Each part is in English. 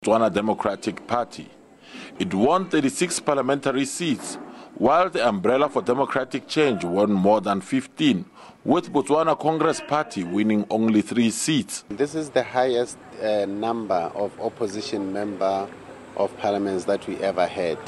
Botswana Democratic Party. It won 36 parliamentary seats, while the Umbrella for Democratic Change won more than 15, with Botswana Congress Party winning only three seats. This is the highest uh, number of opposition member of parliaments that we ever had,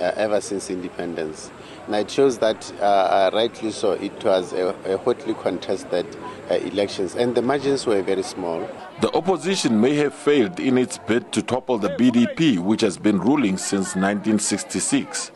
uh, ever since independence. And it shows that, uh, uh rightly so, it was a, a hotly contested uh, elections, and the margins were very small. The opposition may have failed in its bid to topple the BDP, which has been ruling since 1966.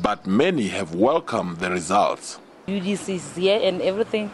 But many have welcomed the results. UDC is here and everything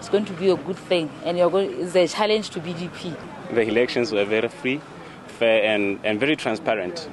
is going to be a good thing, and you're going, it's a challenge to BDP. The elections were very free, fair, and, and very transparent.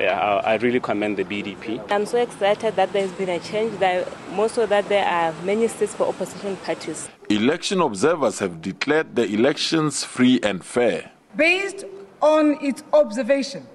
Yeah, I, I really commend the BDP. I'm so excited that there's been a change, that more so that there are many seats for opposition parties. Election observers have declared the elections free and fair. Based on its observation,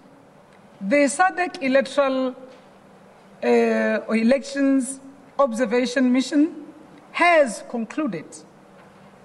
the SADC electoral uh, elections observation mission has concluded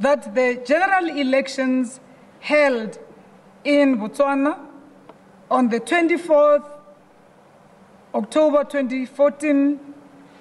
that the general elections held in Botswana on the 24th October 2014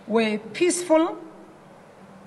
were peaceful,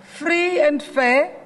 free and fair,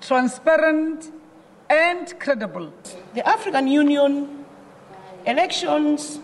transparent, and credible. The African Union elections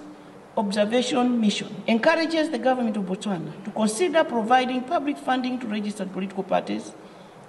observation mission encourages the government of Botswana to consider providing public funding to registered political parties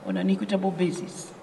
on an equitable basis.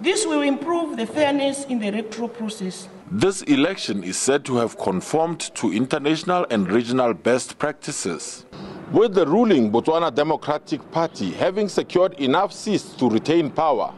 This will improve the fairness in the electoral process. This election is said to have conformed to international and regional best practices. With the ruling Botswana Democratic Party having secured enough seats to retain power,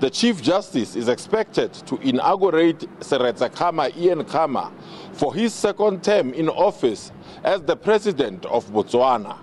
the Chief Justice is expected to inaugurate Seretse Khama Ian Khama for his second term in office as the President of Botswana.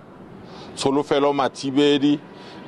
Tsholofelo Matibedi,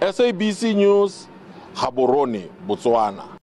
SABC News, Gaborone, Botswana.